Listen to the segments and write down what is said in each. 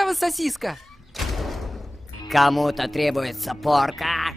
Браво, сосиска! Кому-то требуется порка.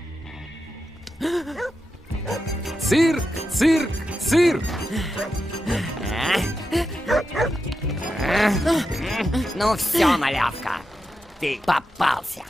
Цирк, цирк, цирк! Ну все, малявка, ты попался.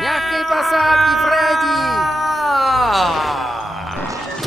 Мягкой посадки, Фредди!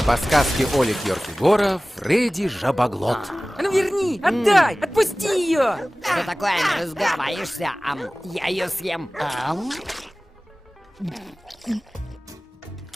По сказке Оли Кьоркегора Фредди Жабоглот. А ну верни, отдай, отпусти ее! Что такое, мелюзга, боишься? Ам, я ее съем. Ам.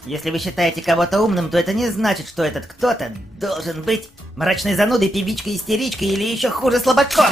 Если вы считаете кого-то умным, то это не значит, что этот кто-то должен быть мрачной занудой, певичкой, истеричкой или еще хуже слабаком.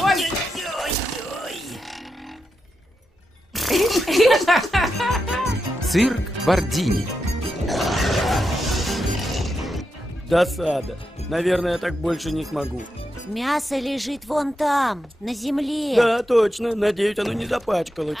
Ой! Цирк Бардини. Досада. Наверное, я так больше не смогу. Мясо лежит вон там, на земле. Да, точно. Надеюсь, оно не запачкалось.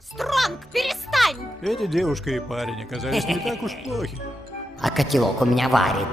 Стронг, перестань! Эта девушка и парень оказались не так уж плохи. А котелок у меня варит.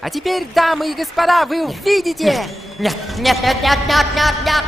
А теперь, дамы и господа, вы увидите Нет, нет, нет, нет, нет, нет, нет.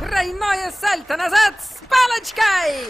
тройное сальто назад с палочкой!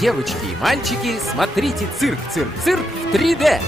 Девочки и мальчики, смотрите цирк, цирк, цирк в 3D.